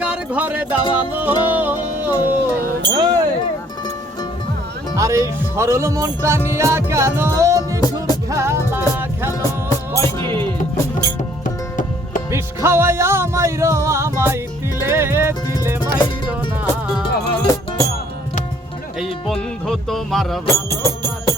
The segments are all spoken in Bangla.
কার ঘরে দাওয়ালো আর এই সরল মনটা নিয়া কেন নিঠুর খেলা খেলো? বিষ খাওয়াইয়া মাইর আমাই দিলে দিলে মাইর না। এই বন্ধু তোমার ভালোবাসা।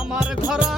আমার ঘরা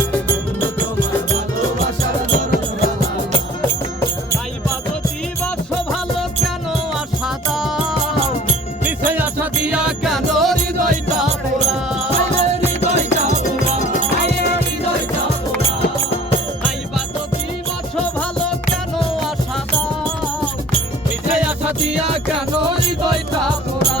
কথা দিয়া কেন হৃদয়টা পোড়া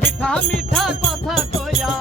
মিঠা মিঠা কথা কয়া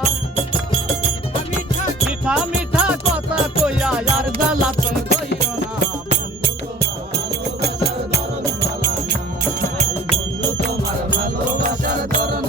মিঠা মিঠা কথা কয়া আর জ্বালাতন কইর না। বন্ধু তোমার ভালোবাসার ধরন